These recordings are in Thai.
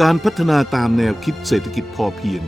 การพัฒนาตามแนวคิดเศรษฐกิจพอเพียง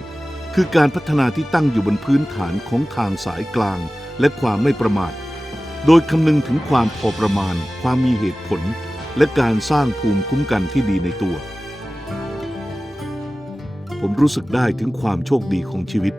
คือการพัฒนาที่ตั้งอยู่บนพื้นฐานของทางสายกลาง และความไม่ประมาท โดยคำนึงถึงความพอประมาณ ความมีเหตุผล และการสร้างภูมิคุ้มกันที่ดีในตัว ผมรู้สึกได้ถึงความโชคดีของชีวิต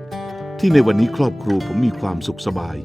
ที่ในวันนี้ครอบครัวผมมีความสุขสบาย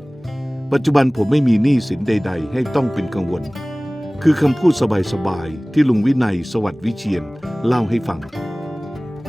ปัจจุบันผมไม่มีหนี้สินใด ๆ ให้ต้องเป็นกังวล คือคำพูดสบายๆที่ลุงวินัยสวัสดิ์วิเชียนเล่าให้ฟัง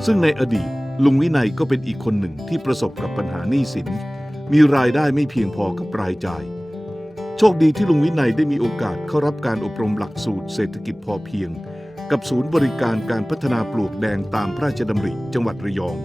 ซึ่งในอดีตลุงวินัยก็เป็นอีกคนหนึ่งที่ประสบกับปัญหาหนี้สิน มีรายได้ไม่เพียงพอกับรายจ่าย โชคดีที่ลุงวินัยได้มีโอกาสเข้ารับการอบรมหลักสูตรเศรษฐกิจพอเพียง กับศูนย์บริการการพัฒนาปลวกแดงตามพระราชดำริจังหวัดระยอง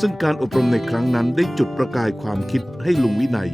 ซึ่งการอบรมในครั้งนั้นได้จุดประกายความคิดให้ลุงวินัย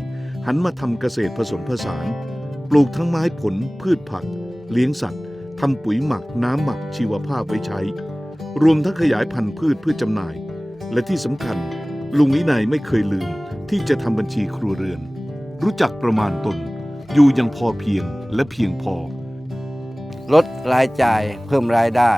หันมาทำเกษตรผสมผสาน ปลูกทั้งไม้ผลพืชผัก เลี้ยงสัตว์ทำปุ๋ยหมักน้ำหมักชีวภาพไว้ใช้ รวมทั้งขยายพันธุ์พืชเพื่อจำหน่าย และที่สำคัญ ลุงวินัยไม่เคยลืมที่จะทำบัญชีครัวเรือน รู้จักประมาณตน อยู่อยังพอเพียงและเพียงพอ ลดรายจ่ายเพิ่มรายได้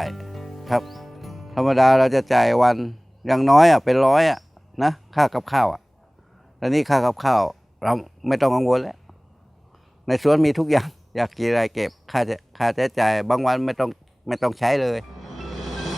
ครับ ธรรมดาเราจะจ่ายวันอย่างน้อยอะเป็นร้อยอะนะค่ากับข้าวอะแล้วนี่ค่ากับข้าว เราไม่ต้องกังวลแล้ว ในสวนมีทุกอย่าง อยากกี่รายเก็บค่าจะค่าใช้จ่ายบางวันไม่ต้องไม่ต้องใช้เลย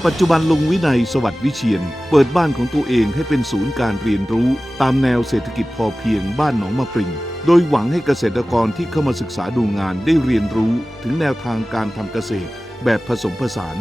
ปัจจุบันลุงวินัยสวัสดิ์วิเชียน เปิดบ้านของตัวเองให้เป็นศูนย์การเรียนรู้ ตามแนวเศรษฐกิจพอเพียงบ้านหนองมะปริง โดยหวังให้เกษตรกรที่เข้ามาศึกษาดูงานได้เรียนรู้ถึงแนวทางการทำเกษตร แบบผสมผสาน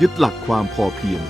ยึดหลักความพอเพียง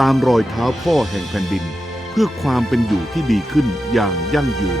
ตามรอยเท้าพ่อแห่งแผ่นดิน เพื่อความเป็นอยู่ที่ดีขึ้นอย่างยั่งยืน